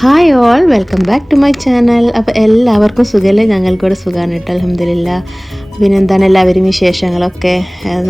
Hi all welcome back to my channel അപ്പോൾ എല്ലാവർക്കും സുഖമല്ലേ ഞങ്ങൾക്കൂടെ സുഖമാണ് കേട്ടോ അലഹമില്ല പിന്നെ എന്താണ് എല്ലാവരും വിശേഷങ്ങളൊക്കെ?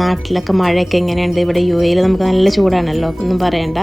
നാട്ടിലൊക്കെ മഴയൊക്കെ എങ്ങനെയുണ്ട്? ഇവിടെ യു എയിൽ നമുക്ക് നല്ല ചൂടാണല്ലോ ഒന്നും പറയണ്ട.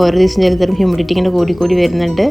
ഓരോ ദിവസം ചെറുതും ഹ്യൂമിഡിറ്റി ഇങ്ങനെ കൂടി കൂടി വരുന്നുണ്ട്.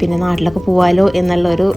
പിന്നെ നാട്ടിലൊക്കെ പോവാലോ എന്നുള്ള ഒരു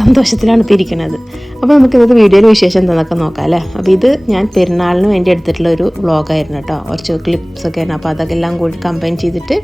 സന്തോഷത്തിലാണ് ഇപ്പോൾ ഇരിക്കുന്നത്. അപ്പോൾ നമുക്ക് ഇന്നത്തെ വീഡിയോയിൽ വിശേഷം എന്താണെന്നൊക്കെ നോക്കാം അല്ലേ? അപ്പോൾ ഇത് ഞാൻ പെരുന്നാളിന് വേണ്ടി എടുത്തിട്ടുള്ള ഒരു വ്ളോഗായിരുന്നു കേട്ടോ. കുറച്ച് ക്ലിപ്സ് ഒക്കെ ആയിരുന്നു. അപ്പോൾ അതൊക്കെ എല്ലാം കൂടി കമ്പൈൻ ചെയ്തിട്ട്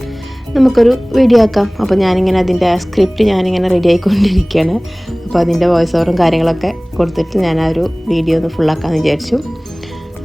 നമുക്കൊരു വീഡിയോ ആക്കാം. അപ്പോൾ ഞാനിങ്ങനെ അതിന്റെ സ്ക്രിപ്റ്റ് ഞാനിങ്ങനെ റെഡി ആയിക്കൊണ്ടിരിക്കുകയാണ്. അപ്പോൾ അതിന്റെ വോയിസ് ഓവറും കാര്യങ്ങളൊക്കെ കൊടുത്തിട്ട് ഞാൻ ആ ഒരു വീഡിയോ ഒന്ന് ഫുള്ളാക്കാമെന്ന് വിചാരിച്ചു.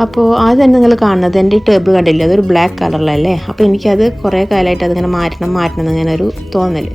അപ്പോൾ ആദ്യം തന്നെ നിങ്ങൾ കാണുന്നത് എന്റെ ഈ ടേബിൾ കണ്ടില്ലേ? അതൊരു ബ്ലാക്ക് കളറിലല്ലേ അപ്പോൾ എനിക്കത് കുറേ കാലമായിട്ട് അതിങ്ങനെ മാറ്റണം മാറ്റണം എന്നിങ്ങനെ ഒരു തോന്നൽ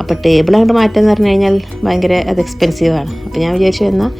അപ്പോൾ ടേബിൾ അങ്ങോട്ട് മാറ്റുക എന്ന് പറഞ്ഞു കഴിഞ്ഞാൽ ഭയങ്കര അത് എക്സ്പെൻസീവാണ് അപ്പോൾ ഞാൻ വിചാരിച്ചു എന്നാൽ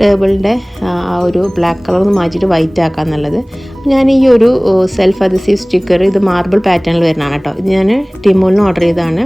ടേബിളിന്റെ ആ ഒരു ബ്ലാക്ക് കളർ ഒന്ന് മാറ്റിയിട്ട് വൈറ്റ് ആക്കാൻ എന്നുള്ളത്. ഞാൻ ഈ ഒരു സെൽഫ് അദസീവ് സ്റ്റിക്കർ ഇത് മാർബിൾ പാറ്റേണിൽ വരുന്നതാണ് കേട്ടോ. ഇത് ഞാൻ ടിമോളിന് ഓർഡർ ചെയ്തതാണ്.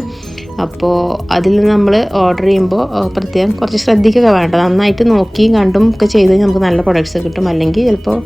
അപ്പോൾ അതിൽ നമ്മൾ ഓർഡർ ചെയ്യുമ്പോൾ പ്രത്യേകം കുറച്ച് ശ്രദ്ധിക്കുക വേണ്ട നന്നായിട്ട് നോക്കിയും കണ്ടും ഒക്കെ ചെയ്ത് നമുക്ക് നല്ല പ്രൊഡക്ട്സ് കിട്ടും. അല്ലെങ്കിൽ ചിലപ്പോൾ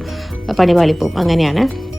പണി പാളിപ്പോവും. അങ്ങനെയാണ്.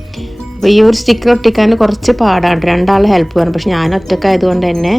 അപ്പോൾ ഈ ഒരു സ്റ്റിക്കർ ഒട്ടിക്കാൻ കുറച്ച് പാടാണ്. രണ്ടാളെ ഹെൽപ്പ് വേണം. പക്ഷെ ഞാൻ ഒറ്റക്കായതുകൊണ്ട് തന്നെ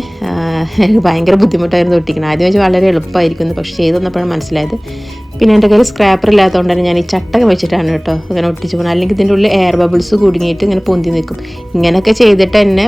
ഭയങ്കര ബുദ്ധിമുട്ടായിരുന്നു ഒട്ടിക്കണം ആദ്യം വെച്ച് വളരെ എളുപ്പമായിരിക്കുന്നു പക്ഷെ ചെയ്ത് വന്നപ്പോഴാണ് മനസ്സിലായത്. പിന്നെ എന്റെ കയ്യിൽ സ്ക്രാപ്പർ ഇല്ലാത്തതുകൊണ്ട് തന്നെ ഞാൻ ഈ ചട്ടകം വെച്ചിട്ടാണ് കേട്ടോ അങ്ങനെ ഒട്ടിച്ച് പോകുന്നത്. അല്ലെങ്കിൽ ഇതിന്റെ ഉള്ളിൽ എയർ ബബിൾസ് കുടുങ്ങിയിട്ട് ഇങ്ങനെ പൊന്തി നിൽക്കും. ഇങ്ങനെയൊക്കെ ചെയ്തിട്ട് തന്നെ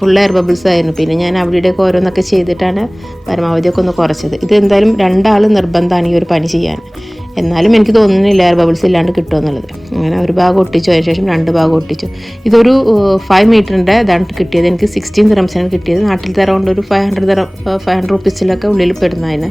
ഫുൾ എയർ ബബിൾസ് ആയിരുന്നു. പിന്നെ ഞാൻ അവിടെയൊക്കെ ഓരോന്നൊക്കെ ചെയ്തിട്ടാണ് പരമാവധിയൊക്കെ ഒന്ന് കുറച്ചത്. ഇത് എന്തായാലും രണ്ടാൾ നിർബന്ധമാണ് ഈ ഒരു പണി ചെയ്യാൻ. എന്നാലും എനിക്ക് തോന്നുന്നില്ല എയർ ബബിൾസ് ഇല്ലാണ്ട് കിട്ടുമെന്നുള്ളത് അങ്ങനെ ഒരു ഭാഗം ഒട്ടിച്ചു അതിന് ശേഷം രണ്ട് ഭാഗം ഒട്ടിച്ചു. ഇതൊരു ഫൈവ് മീറ്ററിന്റെ ഇതാണ് കിട്ടിയത്. എനിക്ക് സിക്സ്റ്റീൻ ദിറംസിനാണ് കിട്ടിയത്. നാട്ടിൽ തരകൊണ്ട് ഒരു ഫൈവ് ഹൺഡ്രഡ് തരം ഫൈവ് ഹൺഡ്രഡ് റുപ്പീസിലൊക്കെ ഉള്ളിൽ പെടുന്നതിന്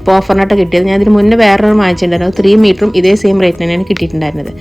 അപ്പോൾ ഓഫറിനായിട്ട് കിട്ടിയത്. ഞാൻ ഇതിന് മുന്നേ വേറൊരു വാങ്ങിച്ചിട്ടുണ്ടായിരുന്നു. ത്രീ മീറ്ററും ഇതേ സെയിം റേറ്റിന് തന്നെയാണ് കിട്ടിയിട്ടുണ്ടായിരുന്നത്.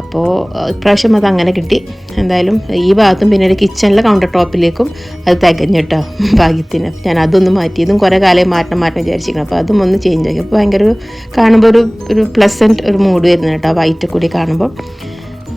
അപ്പോൾ ഇപ്രാവശ്യം അത് അങ്ങനെ കിട്ടി. എന്തായാലും ഈ ഭാഗത്തും പിന്നെ ഒരു കിച്ചണിലെ കൗണ്ടർ ടോപ്പിലേക്കും അത് തികഞ്ഞു കേട്ടോ ഭാഗ്യത്തിന്. ഞാൻ അതൊന്ന് മാറ്റി ഇതും കുറേ കാലം മാറ്റണം മാറ്റണം വിചാരിച്ചിരിക്കണം അപ്പോൾ അതും ഒന്ന് ചേഞ്ച് ആക്കി അപ്പോൾ ഭയങ്കര ഒരു കാണുമ്പോൾ ഒരു ഒരു പ്ലസന്റ് ഒരു മൂഡ് വരുന്നു കേട്ടോ വൈറ്റ് കൂടി കാണുമ്പോൾ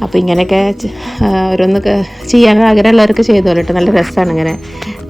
അപ്പോൾ ഇങ്ങനെയൊക്കെ ഓരോന്ന് ചെയ്യാൻ ആഗ്രഹമുള്ളവർക്ക് ചെയ്തോളൂ കേട്ടോ നല്ല രസമാണ് ഇങ്ങനെ.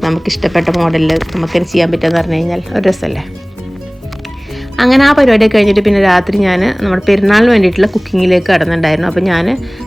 നമുക്കിഷ്ടപ്പെട്ട മോഡലിൽ നമുക്കിങ്ങനെ ചെയ്യാൻ പറ്റുമെന്ന് പറഞ്ഞു കഴിഞ്ഞാൽ ഒരു രസമല്ലേ അങ്ങനെ ആ പരിപാടി കഴിഞ്ഞിട്ട് പിന്നെ രാത്രി ഞാൻ നമ്മുടെ പെരുന്നാളിന് വേണ്ടിയിട്ടുള്ള കുക്കിങ്ങിലേക്ക് കടന്നിട്ടുണ്ടായിരുന്നു. അപ്പോൾ ഞാൻ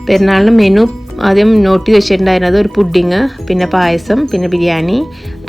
പെരുന്നാളിന് മെനു ആദ്യം നോട്ട് വെച്ചിട്ടുണ്ടായിരുന്നത് ഒരു പുഡിങ് പിന്നെ പായസം പിന്നെ ബിരിയാണി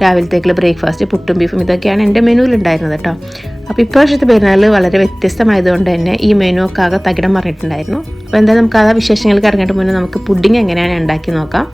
രാവിലത്തേക്കുള്ള ബ്രേക്ക്ഫാസ്റ്റ് പുട്ടും ബീഫും ഇതൊക്കെയാണ് എന്റെ മെനുവിലുണ്ടായിരുന്നത് കേട്ടോ. അപ്പോൾ ഇപ്രാവശ്യത്തെ പെരുന്നാൾ വളരെ വ്യത്യസ്തമായതുകൊണ്ട് തന്നെ ഈ മെനു ഒക്കെ ആകെ തകിടം പറഞ്ഞിട്ടുണ്ടായിരുന്നു അപ്പോൾ എന്തായാലും നമുക്ക് ആ വിശേഷങ്ങൾക്ക് ഇറങ്ങിയിട്ട് മുന്നേ നമുക്ക് പുഡിങ് എങ്ങനെയാണ് ഉണ്ടാക്കി നോക്കാം.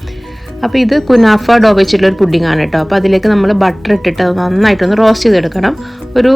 അപ്പോൾ ഇത് കുനാഫ ഡോ വെച്ചിട്ടുള്ള ഒരു പുഡിംഗ് ആണ് കേട്ടോ. അപ്പോൾ അതിലേക്ക് നമ്മൾ ബട്ടർ ഇട്ടിട്ട് നന്നായിട്ടൊന്ന് റോസ്റ്റ് ചെയ്തെടുക്കണം. ഒരു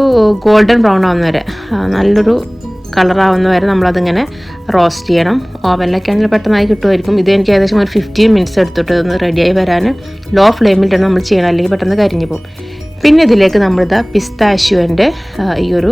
ഗോൾഡൻ ബ്രൗൺ ആവുന്ന വരെ നല്ലൊരു കളറാവുന്ന വരെ നമ്മളതിങ്ങനെ റോസ്റ്റ് ചെയ്യണം. ഓവനിലൊക്കെ ആണെങ്കിൽ പെട്ടെന്നായി കിട്ടുമായിരിക്കും. ഇത് എനിക്ക് ഏകദേശം ഒരു ഫിഫ്റ്റീൻ മിനിറ്റ്സ് എടുത്തിട്ട് ഒന്ന് റെഡിയായി വരാൻ ലോ ഫ്ലെയിമിലിട്ടാണ് നമ്മൾ ചെയ്യണം. അല്ലെങ്കിൽ പെട്ടെന്ന് കരിഞ്ഞു പോകും. പിന്നെ ഇതിലേക്ക് നമ്മളിതാ പിസ്താഷ്യുവിന്റെ ഈ ഒരു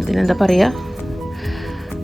ഇതിനെന്താ പറയുക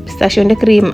പിസ്താഷ്യോന്റെ ക്രീം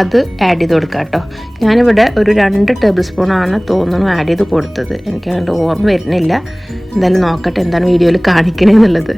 അത് ആഡ് ചെയ്ത് കൊടുക്കുക കേട്ടോ ഞാനിവിടെ ഒരു രണ്ട് ടേബിൾ സ്പൂണാണ് തോന്നുന്നു ആഡ് ചെയ്ത് കൊടുത്തത്. എനിക്ക് അങ്ങോട്ട് ഓർമ്മ വരുന്നില്ല. എന്തായാലും നോക്കട്ടെ എന്താണ് വീഡിയോയിൽ കാണിക്കണേ എന്നുള്ളത്.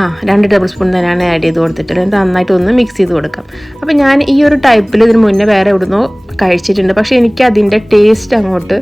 ആ രണ്ട് ടേബിൾ സ്പൂൺ തന്നെയാണ് ആഡ് ചെയ്ത് കൊടുത്തിട്ടുള്ളത്. എന്നിട്ട് നന്നായിട്ട് ഒന്ന് മിക്സ് ചെയ്ത് കൊടുക്കാം. അപ്പോൾ ഞാൻ ഈ ഒരു ടൈപ്പിൽ ഇതിന് മുന്നേ വേറെ എവിടുന്നോ കഴിച്ചിട്ടുണ്ട്. പക്ഷേ എനിക്ക് അതിന്റെ ടേസ്റ്റ് അങ്ങോട്ട്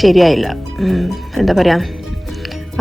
ശരിയായില്ല. എന്താ പറയുക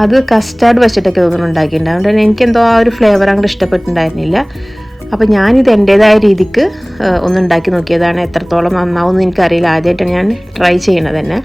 അത് കസ്റ്റാർഡ് വെച്ചിട്ടൊക്കെ തോന്നുന്നു ഉണ്ടാക്കിയിട്ടുണ്ട്. അതുകൊണ്ട് തന്നെ എനിക്കെന്തോ ആ ഒരു ഫ്ലേവർ അങ്ങോട്ട് ഇഷ്ടപ്പെട്ടിട്ടുണ്ടായിരുന്നില്ല. അപ്പോൾ ഞാനിത് എന്റേതായ രീതിക്ക് ആ, ഒന്ന് ഉണ്ടാക്കി നോക്കിയതാണ് എത്രത്തോളം നന്നാവുമെന്ന് എനിക്കറിയില്ല. ആദ്യമായിട്ടാണ് ഞാൻ ട്രൈ ചെയ്യണത് തന്നെ.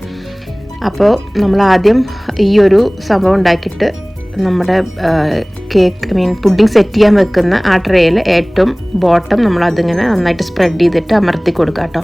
അപ്പോൾ നമ്മൾ ആദ്യം ഈ ഒരു സംഭവം ഉണ്ടാക്കിയിട്ട് നമ്മുടെ cake I mean pudding set ചെയ്യാൻ വെക്കുന്ന ആ ട്രേയിൽ ഏറ്റവും ബോട്ടം നമ്മൾ അതിങ്ങനെ നന്നായിട്ട് സ്പ്രെഡ് ചെയ്തിട്ട് അമർത്തി കൊടുക്കുക കേട്ടോ.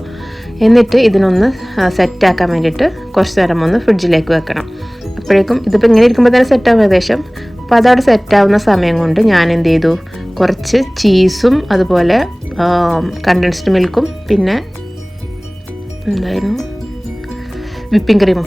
എന്നിട്ട് ഇതിനൊന്ന് സെറ്റാക്കാൻ വേണ്ടിയിട്ട് കുറച്ച് നേരം ഒന്ന് ഫ്രിഡ്ജിലേക്ക് വെക്കണം. അപ്പോഴേക്കും ഇതിപ്പോൾ ഇങ്ങനെ ഇരിക്കുമ്പോൾ തന്നെ സെറ്റാവും ഏകദേശം. അപ്പോൾ അതവിടെ സെറ്റാവുന്ന സമയം കൊണ്ട് ഞാൻ എന്ത് ചെയ്തു? കുറച്ച് ചീസും അതുപോലെ കണ്ടൻസ്ഡ് മിൽക്കും പിന്നെ എന്തായിരുന്നു? വിപ്പിംഗ് ക്രീമും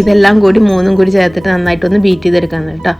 ഇതെല്ലാം കൂടി മൂന്നും കൂടി ചേർത്തിട്ട് നന്നായിട്ടൊന്ന് ബീറ്റ് ചെയ്തെടുക്കാൻ കേട്ടോ.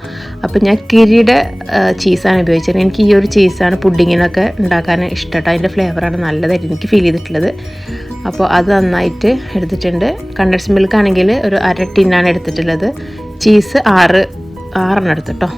അപ്പോൾ ഞാൻ കിരിയുടെ ചീസാണ് ഉപയോഗിച്ചത്. എനിക്ക് ഈ ഒരു ചീസാണ് പുഡിങ്ങിനൊക്കെ ഉണ്ടാക്കാൻ ഇഷ്ടം കേട്ടോ. അതിന്റെ ഫ്ലേവറാണ് നല്ലതായിട്ട് എനിക്ക് ഫീൽ ചെയ്തിട്ടുള്ളത്. അപ്പോൾ അത് നന്നായിട്ട് എടുത്തിട്ടുണ്ട്. കണ്ടൻസ് മിൽക്ക് ആണെങ്കിൽ ഒരു അര ടിന്നാണ് എടുത്തിട്ടുള്ളത്. ചീസ് ആറ് ആറെണ്ണം എടുത്തിട്ടോ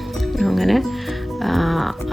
അങ്ങനെ ആ,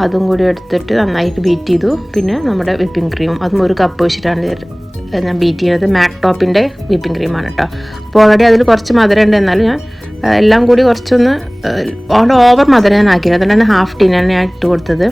അതും കൂടി എടുത്തിട്ട് നന്നായിട്ട് ബീറ്റ് ചെയ്തു. പിന്നെ നമ്മുടെ വിപ്പിംഗ് ക്രീമും. അതും ഒരു കപ്പ് വെച്ചിട്ടാണ് ഞാൻ ബീറ്റ് ചെയ്യുന്നത്. മാക് ടോപ്പിന്റെ വിപ്പിംഗ് ക്രീമാണ് കേട്ടോ. അപ്പോൾ ഓൾറെഡി അതിൽ കുറച്ച് മധുരം ഉണ്ട് എന്നാലും ഞാൻ എല്ലാം കൂടി കുറച്ചൊന്ന് ഓവർ മധുരം ഞാൻ ആക്കിയില്ല. അതുകൊണ്ടാണ് ഹാഫ് ടീനാണ് ഞാൻ ഇട്ട് കൊടുത്തത്.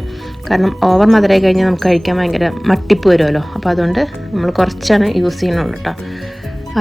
കാരണം ഓവർ മധുരമായി കഴിഞ്ഞാൽ നമുക്ക് കഴിക്കാൻ ഭയങ്കര മട്ടിപ്പ് വരുമല്ലോ. അപ്പോൾ അതുകൊണ്ട് നമ്മൾ കുറച്ചാണ് യൂസ് ചെയ്യുന്നുള്ളൂ കേട്ടോ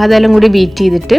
അതെല്ലാം കൂടി ബീറ്റ് ചെയ്തിട്ട്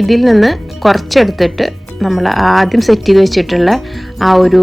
ഇതിൽ നിന്ന് കുറച്ചെടുത്തിട്ട് നമ്മൾ ആദ്യം സെറ്റ് ചെയ്ത് വെച്ചിട്ടുള്ള ആ ഒരു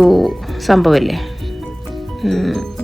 സംഭവമില്ലേ?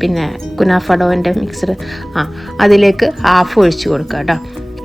പിന്നെ കുനാഫഡോന്റെ മിക്സർ ആ അതിലേക്ക് ഹാഫ് ഒഴിച്ചു കൊടുക്കുക കേട്ടോ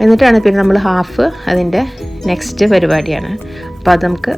എന്നിട്ടാണ് പിന്നെ നമ്മൾ ഹാഫ് അതിന്റെ നെക്സ്റ്റ് പരിപാടിയാണ്. അപ്പോൾ അത് നമുക്ക്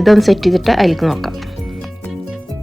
ഇതൊന്ന് സെറ്റ് ചെയ്തിട്ട് അതിലേക്ക് നോക്കാം.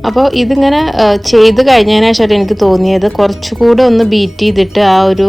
അപ്പോൾ ഇതിങ്ങനെ ചെയ്ത് കഴിഞ്ഞതിന് ശേഷം എനിക്ക് തോന്നിയത് കുറച്ചുകൂടെ ഒന്ന് ബീറ്റ് ചെയ്തിട്ട് ആ ഒരു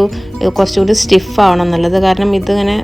കുറച്ചുകൂടി സ്റ്റിഫ് ആവണം എന്നുള്ളത്. കാരണം ഇതിങ്ങനെ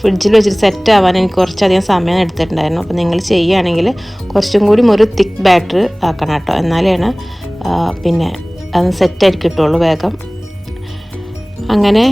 ഫ്രിഡ്ജിൽ വെച്ചിട്ട് സെറ്റ് ആവാൻ എനിക്ക് കുറച്ചധികം സമയം എടുത്തിട്ടുണ്ടായിരുന്നു. അപ്പോൾ നിങ്ങൾ ചെയ്യുകയാണെങ്കിൽ കുറച്ചും കൂടി ഒരു തിക്ക് ബാറ്റർ ആക്കണം കേട്ടോ. എന്നാലാണ് പിന്നെ അത് സെറ്റായിട്ട് കിട്ടുള്ളൂ വേഗം. അങ്ങനെ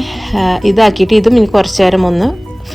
ഇതാക്കിയിട്ട് ഇതും എനിക്ക് കുറച്ച് നേരം ഒന്ന്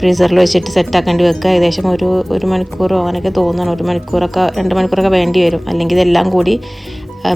ഫ്രീസറിൽ വെച്ചിട്ട് സെറ്റാക്കേണ്ടി വെക്കുക. ഏകദേശം ഒരു ഒരു മണിക്കൂറോ അങ്ങനെയൊക്കെ തോന്നണം ഒരു മണിക്കൂറൊക്കെ രണ്ട് മണിക്കൂറൊക്കെ വേണ്ടി വരും. അല്ലെങ്കിൽ ഇതെല്ലാം കൂടി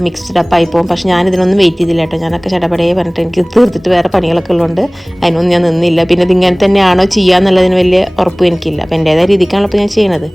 മിക്സ്ഡ് അപ്പ് ആയി പോകും. പക്ഷെ ഞാൻ ഇതിനൊന്നും വെയിറ്റ് ചെയ്തില്ല കേട്ടോ. ഞാനൊക്കെ ചടപടയെ പറഞ്ഞിട്ട് എനിക്ക് തീർത്തിട്ട് വേറെ പണികളൊക്കെ ഉള്ളതുകൊണ്ട് അതിനൊന്നും ഞാൻ നിന്നില്ല. പിന്നെ ഇതിങ്ങനെ തന്നെയാണോ ചെയ്യാന്നുള്ളതിന് വലിയ ഉറപ്പ് എനിക്കില്ല. അപ്പോൾ എന്റേതായ രീതിക്കാണല്ലോ ഇപ്പോൾ ഞാൻ ചെയ്യണത്.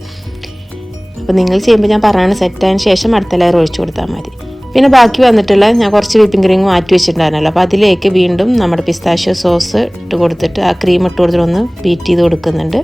അപ്പോൾ നിങ്ങൾ ചെയ്യുമ്പോൾ ഞാൻ പറയണ സെറ്റായതിന് ശേഷം അടുത്ത ലെയർ ഒഴിച്ചു കൊടുത്താൽ മതി. പിന്നെ ബാക്കി വന്നിട്ടുള്ള ഞാൻ കുറച്ച് വിപ്പിംഗ് ക്രീം മാറ്റി വെച്ചിട്ടുണ്ടായിരുന്നല്ലോ. അപ്പോൾ അതിലേക്ക് വീണ്ടും നമ്മുടെ പിസ്താഷ്യോ സോസ് ഇട്ട് കൊടുത്തിട്ട് ആ ക്രീം ഇട്ട് കൊടുത്തിട്ട് ഒന്ന് ബീറ്റ് ചെയ്ത് കൊടുക്കുന്നുണ്ട്.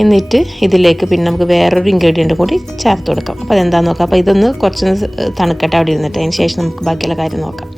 എന്നിട്ട് ഇതിലേക്ക് പിന്നെ നമുക്ക് വേറൊരു ഇൻഗ്രീഡിയന്റും കൂടി ചേർത്ത് കൊടുക്കാം. അപ്പോൾ അതെന്താണെന്ന് നോക്കാം. അപ്പോൾ ഇതൊന്ന് കുറച്ചൊന്ന് തണുക്കട്ടെ അവിടെ ഇരുന്നിട്ട്. അതിന് ശേഷം നമുക്ക് ബാക്കിയുള്ള കാര്യം നോക്കാം.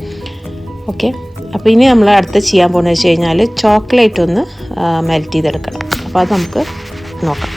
ഓക്കെ. അപ്പോൾ ഇനി നമ്മൾ അടുത്ത് ചെയ്യാൻ പോകുന്നത് വെച്ച് കഴിഞ്ഞാൽ ചോക്ലേറ്റ് ഒന്ന് മെൽറ്റ് ചെയ്തെടുക്കണം. അപ്പോൾ അത് നമുക്ക് നോക്കാം.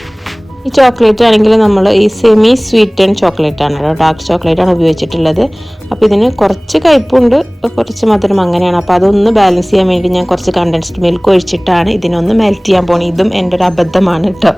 ഈ ചോക്ലേറ്റ് ആണെങ്കിൽ നമ്മൾ ഈ സെമി സ്വീറ്റൺ ചോക്ലേറ്റ് ആണ് കേട്ടോ. ഡാർക്ക് ചോക്ലേറ്റ് ആണ് ഉപയോഗിച്ചിട്ടുള്ളത്. അപ്പോൾ ഇതിന് കുറച്ച് കയ്പുണ്ട് കുറച്ച് മധുരം അങ്ങനെയാണ്. അപ്പോൾ അതൊന്ന് ബാലൻസ് ചെയ്യാൻ വേണ്ടി ഞാൻ കുറച്ച് കണ്ടൻസ്ഡ് മിൽക്ക് ഒഴിച്ചിട്ടാണ് ഇതിനൊന്ന് മെൽറ്റ് ചെയ്യാൻ പോണത് ഇതും എന്റെ ഒരു അബദ്ധമാണ് കേട്ടോ.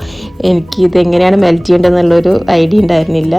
എനിക്ക് ഇത് എങ്ങനെയാണ് മെൽറ്റ് ചെയ്യേണ്ടതെന്നുള്ളൊരു ഐഡിയ ഉണ്ടായിരുന്നില്ല.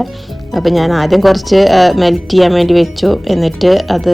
അപ്പോൾ ഞാൻ ആദ്യം കുറച്ച് മെൽറ്റ് ചെയ്യാൻ വേണ്ടി വെച്ചു. എന്നിട്ട് അത്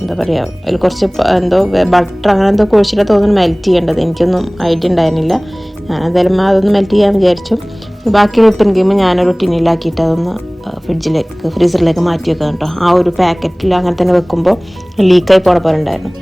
എന്താ പറയുക അതിൽ കുറച്ച് എന്തോ ബട്ടർ അങ്ങനെ എന്തോ കുഴിച്ചിട്ട് തോന്നുന്നു മെൽറ്റ് ചെയ്യേണ്ടത്. എനിക്കൊന്നും ഐഡിയ ഉണ്ടായിരുന്നില്ല. ഞാൻ അതൊന്ന് മെൽറ്റ് ചെയ്യാൻ വിചാരിച്ചു. ബാക്കി വിപ്പിൻ കീമ് ഞാനൊരു ടിന്നിലാക്കിയിട്ട് അതൊന്ന് ഫ്രിഡ്ജിലേക്ക് ഫ്രീസറിലേക്ക് മാറ്റി വെക്കാം കേട്ടോ. ആ ഒരു പാക്കറ്റിൽ അങ്ങനെ തന്നെ വെക്കുമ്പോൾ ലീക്കായി പോണ പോലെ ഉണ്ടായിരുന്നു.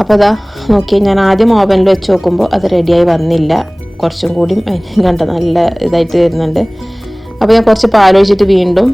അപ്പോൾ അതാ നോക്കി ഞാൻ ആദ്യം ഓവനിൽ വെച്ച് നോക്കുമ്പോൾ അത് റെഡിയായി വന്നില്ല. കുറച്ചും കൂടി കണ്ട നല്ല ഇതായിട്ട് വരുന്നുണ്ട്. അപ്പോൾ ഞാൻ കുറച്ച് പാലൊഴിച്ചിട്ട് വീണ്ടും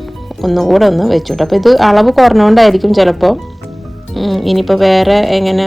ഒന്നും കൂടെ ഒന്ന് വെച്ചു കേട്ടോ. അപ്പോൾ ഇത് അളവ് കുറഞ്ഞുകൊണ്ടായിരിക്കും ചിലപ്പോൾ ഇനിയിപ്പോൾ വേറെ എങ്ങനെ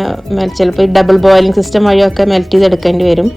ചിലപ്പോൾ ഡബിൾ ബോയിലിംഗ് സിസ്റ്റം വഴിയൊക്കെ മെൽറ്റ് ചെയ്തെടുക്കേണ്ടി വരും.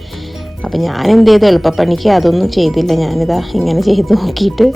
അപ്പോൾ ഞാൻ എന്ത് ചെയ്തു എളുപ്പപ്പണിക്ക് അതൊന്നും ചെയ്തില്ല. ഞാനിതാ ഇങ്ങനെ ചെയ്ത് നോക്കിയിട്ട്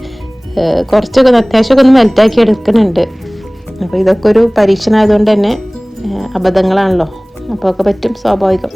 കുറച്ചൊക്കെ ഒന്ന് അത്യാവശ്യമൊക്കെ ഒന്ന് മെൽറ്റാക്കി എടുക്കുന്നുണ്ട്. അപ്പോൾ ഇതൊക്കെ ഒരു പരീക്ഷണം ആയതുകൊണ്ട് തന്നെ അബദ്ധങ്ങളാണല്ലോ. അപ്പോൾ ഒക്കെ പറ്റും സ്വാഭാവികം.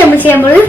നമ്മൾ ചെയ്യാൻ പോകുന്നത്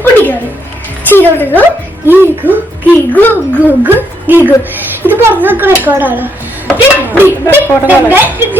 ഗീഗു ഗീഗു ഗുഗു ഗീഗു ഇത് പുറത്ത് റെക്കോർഡാണ്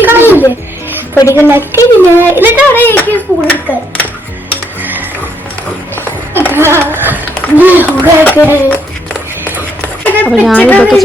കളയില്ലേ പൊടികളൊക്കെ ഇതില്ല എന്നിട്ടാണ് എനിക്ക് സ്പൂൺ എടുക്കാൻ ഞാനിതൊക്കെ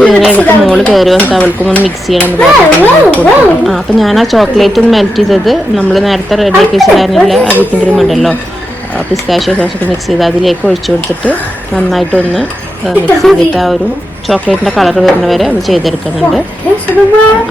മോൾ കയറി വന്നിട്ട് അവൾക്കും ഒന്ന് മിക്സ് ചെയ്യണം എന്ന് പറഞ്ഞു ആ അപ്പോൾ ഞാൻ ആ ചോക്ലേറ്റ് ഒന്ന് മെൽറ്റ് ചെയ്തത്. നമ്മൾ നേരത്തെ റെഡി ആക്കി വെച്ചിട്ടായിരുന്നില്ല ആ വിപ്പിംഗ് ക്രീം ഉണ്ടല്ലോ പിസ്താഷ്യോ സോസൊക്കെ മിക്സ് ചെയ്ത് അതിലേക്ക് ഒഴിച്ചു കൊടുത്തിട്ട് നന്നായിട്ടൊന്ന് മിക്സ് ചെയ്തിട്ട് ആ ഒരു ചോക്ലേറ്റിന്റെ കളർ വരുന്ന വരെ ഒന്ന് ചെയ്തെടുക്കുന്നുണ്ട്.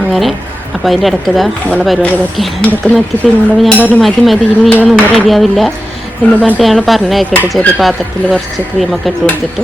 അങ്ങനെ അപ്പോൾ അതിന്റെ ഇടയ്ക്ക് ഇതാ ഉള്ള പരിപാടി ഇതൊക്കെയാണ് ഇടയ്ക്ക് നോക്കി തിന്നുമ്പോൾ ഞാൻ പറഞ്ഞു മതി മതി ഇനി നീയൊന്നും റെഡിയാവില്ല എന്ന് പറഞ്ഞിട്ട് ഞങ്ങൾ പറഞ്ഞേക്കട്ടെ ചെറിയ പാത്രത്തിൽ കുറച്ച് ക്രീമൊക്കെ ഇട്ട് കൊടുത്തിട്ട്.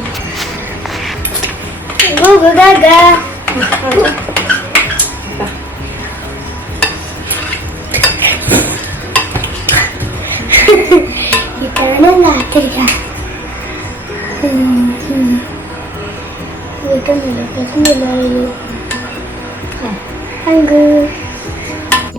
ഇതാണ്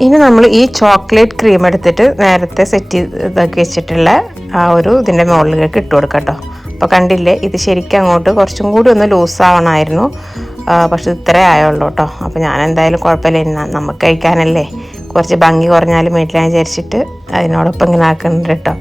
ഇനി നമ്മൾ ഈ ചോക്ലേറ്റ് ക്രീം എടുത്തിട്ട് നേരത്തെ സെറ്റ് ഇതാക്കി വെച്ചിട്ടുള്ള ആ ഒരു ഇതിന്റെ മുകളിലേക്ക് ഇട്ട് കൊടുക്കാം കേട്ടോ. അപ്പോൾ കണ്ടില്ലേ ഇത് ശരിക്കും അങ്ങോട്ട് കുറച്ചും കൂടി ഒന്ന് ലൂസ് ആവണമായിരുന്നു. പക്ഷെ ഇത്രേ ആയുള്ളൂ കേട്ടോ. അപ്പോൾ ഞാൻ എന്തായാലും കുഴപ്പമില്ല നമുക്ക് കഴിക്കാനല്ലേ. കുറച്ച് ഭംഗി കുറഞ്ഞാലും വീട്ടിലാൻ വിചാരിച്ചിട്ട് അതിനോടൊപ്പം ഇങ്ങനെ ആക്കുന്നുണ്ട് കേട്ടോ.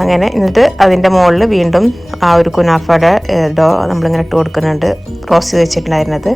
അങ്ങനെ എന്നിട്ട് അതിന്റെ മുകളിൽ വീണ്ടും ആ ഒരു കുനാഫയുടെ ഡോ നമ്മളിങ്ങനെ ഇട്ട് കൊടുക്കുന്നുണ്ട്. റോസ് വെച്ചിട്ടുണ്ടായിരുന്നത്.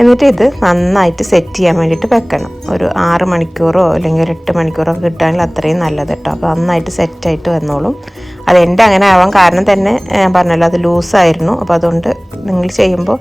എന്നിട്ട് ഇത് നന്നായിട്ട് സെറ്റ് ചെയ്യാൻ വേണ്ടിയിട്ട് വെക്കണം. ഒരു ആറ് മണിക്കൂറോ അല്ലെങ്കിൽ ഒരു എട്ട് മണിക്കൂറോ കിട്ടുകയാണെങ്കിൽ അത്രയും നല്ലത് കേട്ടോ അപ്പോൾ നന്നായിട്ട് സെറ്റായിട്ട് വന്നോളും. അത് എന്റെ അങ്ങനെ ആവാൻ കാരണം തന്നെ ഞാൻ പറഞ്ഞല്ലോ അത് ലൂസായിരുന്നു അപ്പോൾ അതുകൊണ്ട് നിങ്ങൾ ചെയ്യുമ്പോൾ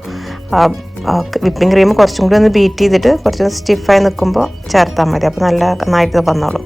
വിപ്പിംഗ് ക്രീം കുറച്ചും കൂടി ഒന്ന് ബീറ്റ് ചെയ്തിട്ട് കുറച്ച് സ്റ്റിഫായി നിൽക്കുമ്പോൾ ചേർത്താൽ മതി. അപ്പോൾ നല്ല നന്നായിട്ട് വന്നോളും.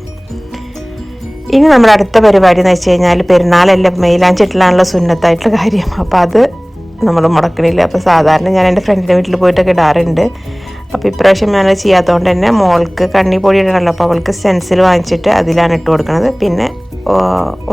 ഇനി നമ്മുടെ അടുത്ത പരിപാടി എന്ന് വെച്ച് കഴിഞ്ഞാൽ പെരുന്നാളല്ലേ മെയിലാഞ്ചിട്ടിലാണല്ലോ സുന്നത്തായിട്ടുള്ള കാര്യം. അപ്പോൾ അത് നമ്മൾ മുടക്കണില്ല. അപ്പോൾ സാധാരണ ഞാൻ എന്റെ ഫ്രണ്ടിന്റെ വീട്ടിൽ പോയിട്ടൊക്കെ ഇടാറുണ്ട്. അപ്പോൾ ഇപ്രാവശ്യം ഞാൻ ചെയ്യാത്തതുകൊണ്ട് തന്നെ മോൾക്ക് കണ്ണി പൊടി ഇടണമല്ലോ അപ്പോൾ അവൾക്ക് സെൻസിൽ വാങ്ങിച്ചിട്ട് അതിലാണ് ഇട്ട് കൊടുക്കുന്നത് പിന്നെ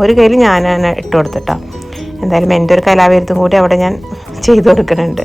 ഒരു കയ്യിൽ ഞാനാണ് ഇട്ട് കൊടുത്തിട്ടോ. എന്തായാലും എന്റെ ഒരു കലാവിരുദ്ധം കൂടി അവിടെ ഞാൻ ചെയ്തു കൊടുക്കുന്നുണ്ട്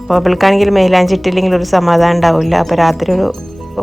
അപ്പോൾ അവൾക്കാണെങ്കിൽ മേലാഞ്ചിട്ടില്ലെങ്കിൽ ഒരു സമാധാനം ഉണ്ടാവില്ല. അപ്പോൾ രാത്രി ഒരു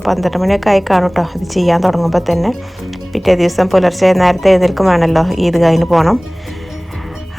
പന്ത്രണ്ട് മണിയൊക്കെ ആയി കാണും കേട്ടോ അത് ചെയ്യാൻ തുടങ്ങുമ്പോൾ തന്നെ. പിറ്റേ ദിവസം പുലർച്ചെ നേരത്തെ എഴുന്നേൽക്കും വേണമല്ലോ ഈദ്ഗാഹിന് പോകണം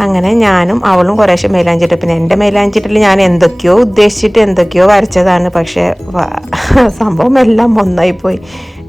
അങ്ങനെ ഞാനും അവളും കുറേശ്ശെ മൈലാഞ്ചിട്ട്. പിന്നെ എന്റെ മൈലാഞ്ചിട്ടിൽ ഞാൻ എന്തൊക്കെയോ ഉദ്ദേശിച്ചിട്ട് എന്തൊക്കെയോ വരച്ചതാണ്. പക്ഷേ സംഭവം എല്ലാം ഒന്നായി പോയി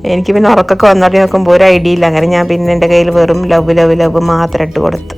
എനിക്ക് പിന്നെ ഉറക്കൊക്കെ വന്നോട്ട് നോക്കുമ്പോൾ ഒരു ഐഡിയ ഇല്ല. അങ്ങനെ ഞാൻ പിന്നെ എന്റെ കയ്യിൽ വെറും ലവ് ലവ് ലവ് മാത്രം ഇട്ട് കൊടുത്ത്.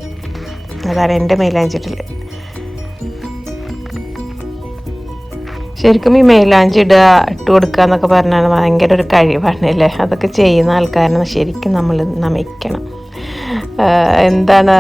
അതാണ് എന്റെ മൈലാഞ്ചിട്ടിൽ ശരിക്കും ഈ മൈലാഞ്ചി ഇടുക ഇട്ട് കൊടുക്കുക എന്നൊക്കെ പറഞ്ഞാൽ ഭയങ്കര ഒരു കഴിവാണ് അല്ലേ? അതൊക്കെ ചെയ്യുന്ന ആൾക്കാരെ ശരിക്കും നമ്മൾ നമിക്കണം. എന്താണ്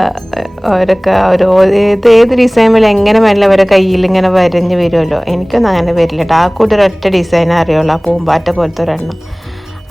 അവരൊക്കെ ഓരോ ഏത് ഏത് ഡിസൈൻ പോലെ എങ്ങനെ വേണമെങ്കിലും അവരെ കയ്യിൽ ഇങ്ങനെ വരഞ്ഞ് വരുമല്ലോ. എനിക്കൊന്നും അങ്ങനെ വരില്ല കേട്ടോ ആ കൂട്ടി ഒരൊറ്റ ഡിസൈൻ അറിയുള്ളൂ. ആ പൂമ്പാറ്റ പോലത്തെ ഒരെണ്ണം.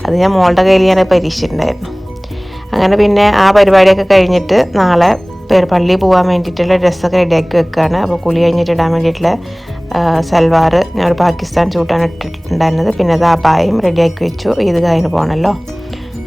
അത് ഞാൻ മോളുടെ കയ്യിൽ ഞാൻ പരീക്ഷിച്ചിട്ടുണ്ടായിരുന്നു. അങ്ങനെ പിന്നെ ആ പരിപാടിയൊക്കെ കഴിഞ്ഞിട്ട് നാളെ പള്ളിയിൽ പോകാൻ വേണ്ടിയിട്ടുള്ള ഡ്രസ്സൊക്കെ റെഡിയാക്കി വെക്കുകയാണ് അപ്പോൾ കുളി കഴിഞ്ഞിട്ട് ഇടാൻ വേണ്ടിയിട്ടുള്ള സൽവാർ ഞാൻ ഒരു പാകിസ്ഥാൻ ചൂട്ടാണ് ഇട്ടിട്ടുണ്ടായിരുന്നത്. പിന്നെ അത് അപായം റെഡിയാക്കി വെച്ചു. ഇത് കഴിഞ്ഞ് പോകണമല്ലോ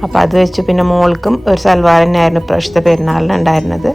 അപ്പോൾ അത് വെച്ച് പിന്നെ മോൾക്കും ഒരു സൽവാർ തന്നെയായിരുന്നു ഇപ്രാവശ്യത്തെ പെരുന്നാളിന് ഉണ്ടായിരുന്നത്.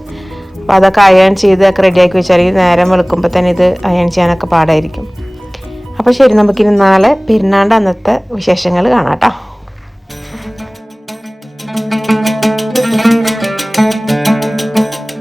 അപ്പോൾ അതൊക്കെ അയൺ ചെയ്ത് ഒക്കെ റെഡിയാക്കി വെച്ചാൽ നേരം വെളുക്കുമ്പോൾ തന്നെ ഇത് അയൺ ചെയ്യാനൊക്കെ പാടായിരിക്കും. അപ്പോൾ ശരി നമുക്ക് ഇനി നാളെ പെരുന്നാളിന്റെ അന്നത്തെ വിശേഷങ്ങൾ കാണാം കേട്ടോ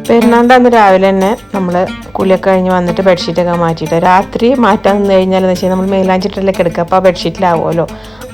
പെരുന്നാളിന്റെ അന്ന് രാവിലെ തന്നെ നമ്മൾ കുളിയൊക്കെ കഴിഞ്ഞ് വന്നിട്ട് ബെഡ്ഷീറ്റൊക്കെ മാറ്റിയിട്ട് രാത്രി മാറ്റാൻ നിന്ന് കഴിഞ്ഞാൽ എന്ന് വെച്ചാൽ നമ്മൾ മേലാഞ്ചിട്ടല്ലേ എടുക്കുക. അപ്പോൾ ആ ബെഡ്ഷീറ്റിലാവുമല്ലോ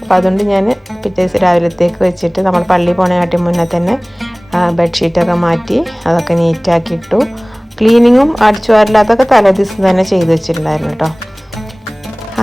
അപ്പോൾ അതുകൊണ്ട് ഞാൻ പിറ്റേ ദിവസം രാവിലത്തേക്ക് വെച്ചിട്ട് നമ്മൾ പള്ളി പോണ കാട്ടി മുന്നേ തന്നെ ബെഡ്ഷീറ്റൊക്കെ മാറ്റി അതൊക്കെ നീറ്റാക്കി ഇട്ടു. ക്ലീനിങ്ങും അടിച്ചു വാരലും അതൊക്കെ തലേ ദിവസം തന്നെ ചെയ്ത് വെച്ചിട്ടുണ്ടായിരുന്നു കേട്ടോ.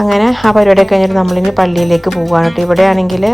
അങ്ങനെ ആ പരിപാടി കഴിഞ്ഞിട്ട് നമ്മളിനി പള്ളിയിലേക്ക് പോവുകയാണ് കേട്ടോ. ഇവിടെയാണെങ്കിൽ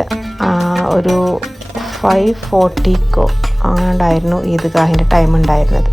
ഒരു ഫൈവ് ഫോർട്ടിക്കോ അങ്ങനെയുണ്ടായിരുന്നു ഈദ്ഗാഹിന്റെ ടൈം ഉണ്ടായിരുന്നത്.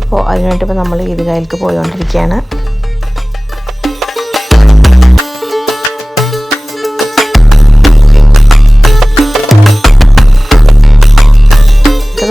അപ്പോൾ അതിനുവേണ്ടി ഇപ്പോൾ നമ്മൾ ഈദ്ഗാഹിലേക്ക് പോയിക്കൊണ്ടിരിക്കുകയാണ്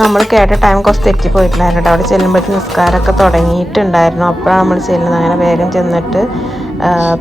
നമ്മൾ കേട്ട ടൈം കുറച്ച് തെറ്റിപ്പോയിട്ടുണ്ടായിരുന്നു കേട്ടോ. അവിടെ ചെല്ലുമ്പോഴത്തെ നിസ്കാരമൊക്കെ തുടങ്ങിയിട്ടുണ്ടായിരുന്നു. അപ്പോഴാണ് നമ്മൾ ചെല്ലുന്നത്. അങ്ങനെ വേഗം ചെന്നിട്ട്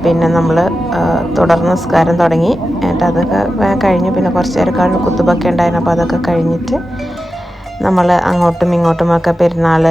പിന്നെ നമ്മൾ തുടർന്ന് നിസ്കാരം തുടങ്ങി. എന്നിട്ട് അതൊക്കെ കഴിഞ്ഞു. പിന്നെ കുറച്ച് നേരക്കാട് കുത്തുബൊക്കെ ഉണ്ടായിരുന്നു. അപ്പോൾ അതൊക്കെ കഴിഞ്ഞിട്ട് നമ്മൾ അങ്ങോട്ടും ഇങ്ങോട്ടുമൊക്കെ പെരുന്നാൾ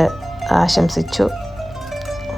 ആശംസിച്ചു.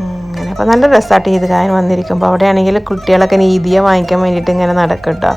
അങ്ങനെ. അപ്പോൾ നല്ല രസമായിട്ട് ഈദ്ഗാഹിന് വന്നിരിക്കുമ്പോൾ അവിടെയാണെങ്കിൽ കുട്ടികളൊക്കെ നീതിയെ വാങ്ങിക്കാൻ വേണ്ടിയിട്ട് ഇങ്ങനെ നടക്കും കേട്ടോ.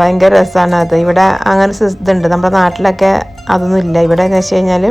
ഭയങ്കര രസമാണ് അത്. ഇവിടെ അങ്ങനെ ഇതുണ്ട് നമ്മുടെ നാട്ടിലൊക്കെ അതൊന്നും ഇല്ല ഇവിടെ എന്ന് വെച്ച് കഴിഞ്ഞാൽ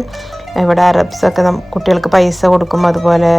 ഇവിടെ അറബ്സൊക്കെ കുട്ടികൾക്ക് പൈസ കൊടുക്കും അതുപോലെ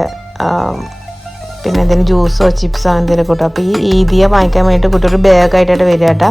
പിന്നെ എന്തെങ്കിലും ജ്യൂസോ ചിപ്സോ എന്തെങ്കിലും കിട്ടും അപ്പോൾ ഈ ഈദിയെ വാങ്ങിക്കാൻ വേണ്ടിയിട്ട് കുട്ടികൾ ബാഗായിട്ടായിട്ട് വരിക കേട്ടോ.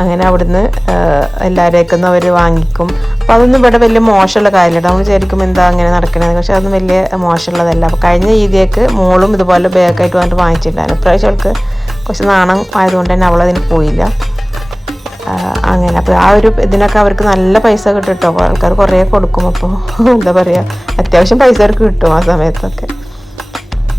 അങ്ങനെ അവിടുന്ന് എല്ലാവരെയൊക്കെ അവർ വാങ്ങിക്കും. അപ്പോൾ അതൊന്നും ഇവിടെ വലിയ മോശമുള്ള കാര്യമില്ല നമ്മൾ വിചാരിക്കും എന്താ അങ്ങനെ നടക്കണത് പക്ഷെ അതൊന്നും വലിയ മോശമുള്ളതല്ല. അപ്പോൾ കഴിഞ്ഞ ഈദിയൊക്കെ മോളും ഇതുപോലെ ബാഗായിട്ട് വന്നിട്ട് വാങ്ങിച്ചിട്ടുണ്ടായിരുന്നു. ഇപ്രാവശ്യം അവൾക്ക് കുറച്ച് നാണം ആയതുകൊണ്ട് തന്നെ അവളതിന് പോയില്ല. അങ്ങനെ. അപ്പോൾ ആ ഒരു ഇതിനൊക്കെ അവർക്ക് നല്ല പൈസ കിട്ടും കേട്ടോ ആൾക്കാർ കുറേ കൊടുക്കും. അപ്പോൾ എന്താ പറയുക അത്യാവശ്യം പൈസ അവർക്ക് കിട്ടും ആ സമയത്തൊക്കെ.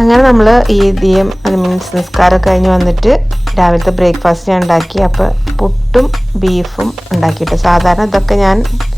അങ്ങനെ നമ്മൾ ഈ ദിയം മീൻസ് നിസ്കാരമൊക്കെ കഴിഞ്ഞ് വന്നിട്ട് രാവിലത്തെ ബ്രേക്ക്ഫാസ്റ്റ് ഞാൻ ഉണ്ടാക്കി. അപ്പോൾ പുട്ടും ബീഫും ഉണ്ടാക്കിയിട്ട്. സാധാരണ ഇതൊക്കെ ഞാൻ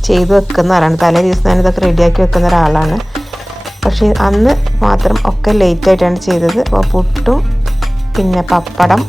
ചെയ്ത് വെക്കുന്ന ആളാണ്. തലേ ദിവസം ഞാൻ ഇതൊക്കെ റെഡിയാക്കി വെക്കുന്ന ഒരാളാണ്. പക്ഷേ അന്ന് മാത്രം ഒക്കെ ലേറ്റായിട്ടാണ് ചെയ്തത്. അപ്പോൾ പുട്ടും പിന്നെ പപ്പടം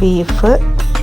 ബീഫ്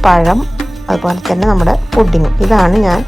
പഴം അതുപോലെ തന്നെ നമ്മുടെ പുഡിങ്ങും. ഇതാണ് ഞാൻ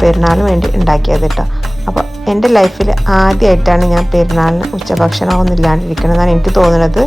പെരുന്നാളിന് വേണ്ടി ഉണ്ടാക്കിയത് കേട്ടോ. അപ്പോൾ എന്റെ ലൈഫിൽ ആദ്യമായിട്ടാണ് ഞാൻ പെരുന്നാളിന് ഉച്ചഭക്ഷണമൊന്നും ഇല്ലാണ്ടിരിക്കണമെന്നാണ് എനിക്ക് തോന്നുന്നത്.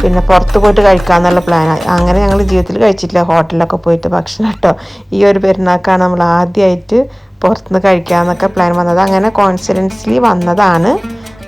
പിന്നെ പുറത്ത് പോയിട്ട് കഴിക്കാമെന്നുള്ള പ്ലാനായി അങ്ങനെ ഞങ്ങൾ ജീവിതത്തിൽ കഴിച്ചിട്ടില്ല. ഹോട്ടലിലൊക്കെ പോയിട്ട് ഭക്ഷണം കേട്ടോ. ഈ ഒരു പെരുന്നാൾക്കാണ് നമ്മൾ ആദ്യമായിട്ട് പുറത്തുനിന്ന് കഴിക്കാമെന്നൊക്കെ പ്ലാൻ വന്നത്. അങ്ങനെ കോൺഫിഡൻസ്ലി വന്നതാണ്.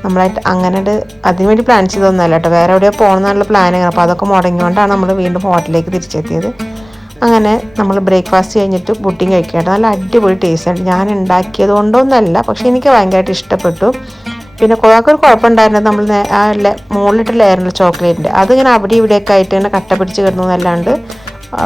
നമ്മളായിട്ട് അങ്ങനെ ഒരു അതിന് വേണ്ടി പ്ലാൻ ചെയ്തൊന്നുമല്ല കേട്ടോ. വേറെ എവിടെയോ പോകണമെന്നുള്ള പ്ലാനിങ് അപ്പോൾ അതൊക്കെ മുടങ്ങിയോണ്ടാണ് നമ്മൾ വീണ്ടും ഹോട്ടലിലേക്ക് തിരിച്ചെത്തിയത്. അങ്ങനെ നമ്മൾ ബ്രേക്ക്ഫാസ്റ്റ് കഴിഞ്ഞിട്ട് പുട്ടിങ് കഴിക്കുകയാണ് നല്ല അടിപൊളി ടേസ്റ്റ് ആണ് ഞാൻ ഉണ്ടാക്കിയത് കൊണ്ടൊന്നല്ല പക്ഷേ എനിക്ക് ഭയങ്കരമായിട്ട് ഇഷ്ടപ്പെട്ടു. പിന്നെ കുറേയൊക്കെ ഒരു കുഴപ്പമുണ്ടായിരുന്നത് നമ്മൾ ആ മുകളിലിട്ട് ലെയറിന്റെ ചോക്ലേറ്റിന്റെ അതിങ്ങനെ അവിടെ ഇവിടെയൊക്കെ ആയിട്ട് ഇങ്ങനെ കട്ട പിടിച്ച് കിടന്നതല്ലാണ്ട്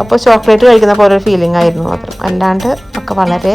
അപ്പോൾ ചോക്ലേറ്റ് കഴിക്കുന്ന പോലെ ഒരു ഫീലിംഗ് ആയിരുന്നു മാത്രം. അല്ലാണ്ട് ഒക്കെ വളരെ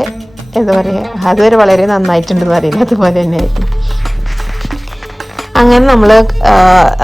എന്താ പറയുക അതുവരെ വളരെ നന്നായിട്ടുണ്ടെന്ന് അറിയില്ല. അതുപോലെ തന്നെയായിരുന്നു. അങ്ങനെ നമ്മൾ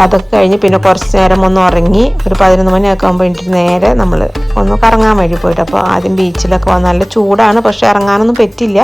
അതൊക്കെ കഴിഞ്ഞ് പിന്നെ കുറച്ച് നേരം ഒന്ന് ഉറങ്ങി ഒരു പതിനൊന്ന് മണിയൊക്കെ ആകുമ്പോൾ എനിക്ക് നേരെ നമ്മൾ ഒന്ന് കറങ്ങാൻ വേണ്ടി പോയിട്ട് അപ്പോൾ ആദ്യം ബീച്ചിലൊക്കെ വന്ന് നല്ല ചൂടാണ് പക്ഷേ ഇറങ്ങാനൊന്നും പറ്റില്ല.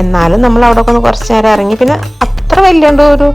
എന്നാലും നമ്മൾ അവിടെ ഒന്ന് കുറച്ച് നേരം ഇറങ്ങി പിന്നെ അത്ര വലിയണ്ട ഒരു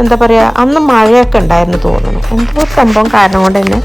എന്താ പറയുക അന്ന് മഴയൊക്കെ ഉണ്ടായിരുന്നു തോന്നുന്നു. എന്തോ ഒരു സംഭവം കാരണം കൊണ്ട് തന്നെ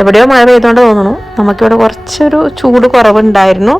എവിടെയോ മഴ പെയ്തുകൊണ്ട് തോന്നുന്നു. നമുക്കിവിടെ കുറച്ചൊരു ചൂട് കുറവുണ്ടായിരുന്നു.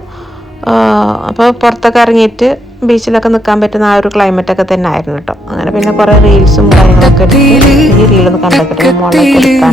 അപ്പോൾ പുറത്തൊക്കെ ഇറങ്ങിയിട്ട് ബീച്ചിലൊക്കെ നിൽക്കാൻ പറ്റുന്ന ആ ഒരു ക്ലൈമറ്റ് ഒക്കെ തന്നെ ആയിരുന്നു കേട്ടോ. അങ്ങനെ പിന്നെ കുറേ റീൽസും കാര്യങ്ങളൊക്കെ ഈ റീലൊന്ന് കണ്ടിട്ട് മോളൊക്കെ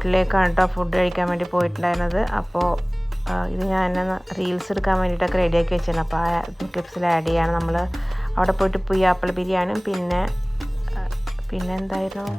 ഹോട്ടലിലേക്കാണ് കേട്ടോ ഫുഡ് കഴിക്കാൻ വേണ്ടി പോയിട്ടുണ്ടായിരുന്നത്. അപ്പോൾ ഇത് ഞാൻ റീൽസ് എടുക്കാൻ വേണ്ടിയിട്ടൊക്കെ റെഡിയാക്കി വെച്ചിരുന്നു. അപ്പോൾ ആ ക്ലിപ്സിൽ ആഡ് ചെയ്യാണ് നമ്മൾ അവിടെ പോയിട്ട് പുയ്യാപ്പിള ബിരിയാണിയും പിന്നെ പിന്നെ എന്തായിരുന്നു?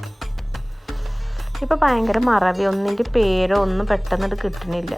ഇപ്പോൾ ഭയങ്കര മറവി. ഒന്നിന്റെ പേരോ ഒന്നും പെട്ടെന്നിട്ട് കിട്ടണില്ല.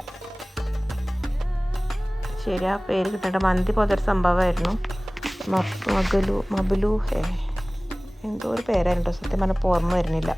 ശരി ആ പേര് കിട്ടേണ്ട. മന്തി പോലത്തെ സംഭവമായിരുന്നു. മബലു മബലു മബുലു ഹേ എന്തോ ഒരു പേരായിരുന്നു സത്യം പറഞ്ഞാൽ ഓർമ്മ വരുന്നില്ല.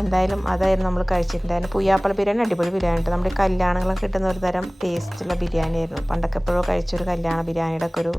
എന്തായാലും അതായിരുന്നു നമ്മൾ കഴിച്ചിട്ടുണ്ടായിരുന്നു പുയ്യാപ്പള ബിരിയാണി അടിപൊളി ബിരിയാണി ഉണ്ട്. നമ്മുടെ കല്യാണങ്ങളൊക്കെ കിട്ടുന്ന ഒരു തരം ടേസ്റ്റുള്ള ബിരിയാണി ആയിരുന്നു. പണ്ടൊക്കെ എപ്പോഴോ കഴിച്ചൊരു കല്യാണ ബിരിയാണിയുടെ ഒക്കെ ഒരു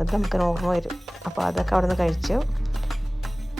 ഇത് നമുക്ക് ഓർമ്മ വരും. അപ്പോൾ അതൊക്കെ അവിടെ നിന്ന് കഴിച്ചു.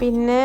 പിന്നെ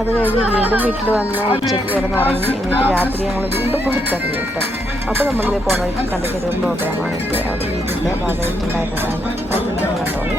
അത് കഴിഞ്ഞ് വീണ്ടും വീട്ടിൽ വന്ന് ഉച്ചയ്ക്ക് കിടന്ന് ഉറങ്ങി. എന്നിട്ട് രാത്രി ഞങ്ങൾ വീണ്ടും പുറത്തിറങ്ങി കേട്ടോ. അപ്പോൾ നമ്മളിത് പോകുന്ന വഴിക്ക് ഒരു പ്രോഗ്രാമാണ് ഇത്. അവിടെ വീട്ടിന്റെ ഭാഗമായിട്ടുണ്ടായിരുന്നതാണ്. അത് കണ്ടോളൂ.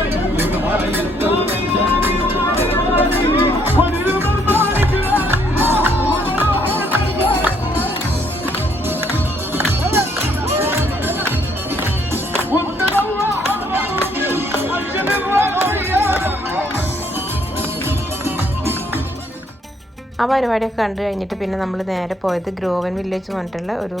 ആ പരിപാടിയൊക്കെ കണ്ടു കഴിഞ്ഞിട്ട് പിന്നെ നമ്മൾ നേരെ പോയത് ഗ്രോവൻ വില്ലേജ് പറഞ്ഞിട്ടുള്ള ഒരു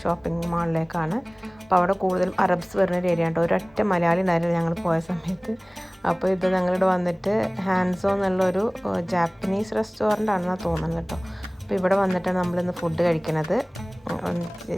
ഷോപ്പിംഗ് മാളിലേക്കാണ് അപ്പോൾ അവിടെ കൂടുതലും അറബ്സ് വരുന്ന ഒരു ഏരിയ ഉണ്ട് ഒരൊറ്റ മലയാളി ഉണ്ടായിരുന്നു ഞങ്ങൾ പോയ സമയത്ത്. അപ്പോൾ ഇത് ഞങ്ങളിവിടെ വന്നിട്ട് ഹാൻസോ എന്നുള്ളൊരു ജാപ്പനീസ് റെസ്റ്റോറന്റ് ആണെന്നാണ് തോന്നുന്നത് കേട്ടോ. അപ്പോൾ ഇവിടെ വന്നിട്ടാണ് നമ്മളിന്ന് ഫുഡ് കഴിക്കണത്.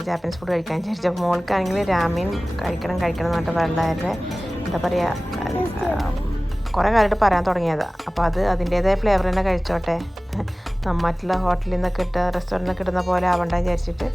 ജാപ്പനീസ് ഫുഡ് കഴിക്കാൻ വിചാരിച്ചു. അപ്പോൾ മോൾക്കാണെങ്കിൽ രാമീൻ കഴിക്കണം കഴിക്കണം എന്ന് പറഞ്ഞിട്ട് വളരെ എന്താ പറയുക കുറേ കാലമായിട്ട് പറയാൻ തുടങ്ങിയതാണ് അപ്പോൾ അത് അതിന്റേതായ ഫ്ലേവർ തന്നെ കഴിച്ചോട്ടെ. മറ്റുള്ള ഹോട്ടലിൽ നിന്നൊക്കെ കിട്ടുക റെസ്റ്റോറന്റിൽ കിട്ടുന്ന പോലെ ആവണ്ട വിചാരിച്ചിട്ട്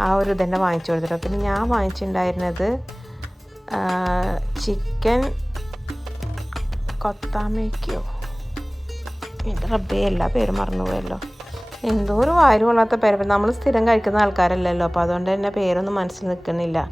ആ ഒരു ഇതന്നെ വാങ്ങിച്ചു കൊടുത്തിട്ട്. പിന്നെ ഞാൻ വാങ്ങിച്ചിട്ടുണ്ടായിരുന്നത് ചിക്കൻ കൊത്താമയ്ക്കോ എന്റെ റബ്ബേ എല്ലാ പേരും മറന്നുപോയല്ലോ. എന്തോ ഒരു വായു പേര്. നമ്മൾ സ്ഥിരം കഴിക്കുന്ന ആൾക്കാരല്ലല്ലോ. അപ്പോൾ അതുകൊണ്ട് തന്നെ പേരൊന്നും മനസ്സിൽ നിൽക്കുന്നില്ല.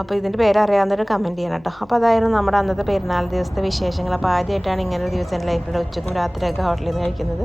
അപ്പോൾ ഇതിന്റെ പേര് അറിയാവുന്നൊരു കമന്റ് ചെയ്യണം കേട്ടോ അപ്പോൾ അതായിരുന്നു നമ്മുടെ അന്നത്തെ പെരുന്നാൾ ദിവസത്തെ വിശേഷങ്ങൾ. അപ്പോൾ ആദ്യമായിട്ടാണ് ഇങ്ങനെ ഒരു ദിവസം എന്റെ ലൈഫിൽ ഉച്ചക്കും രാത്രിയൊക്കെ ഹോട്ടലിൽ നിന്ന് കഴിക്കുന്നത്.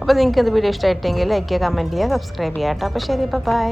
അപ്പോൾ നിങ്ങൾക്ക് ഇത് വീഡിയോ ഇഷ്ടമായിട്ടെങ്കിൽ ലൈക്ക് ചെയ്യുക കമന്റ് ചെയ്യുക സബ്സ്ക്രൈബ് ചെയ്യുക കേട്ടോ അപ്പോൾ ശരി ഇപ്പോൾ ബൈ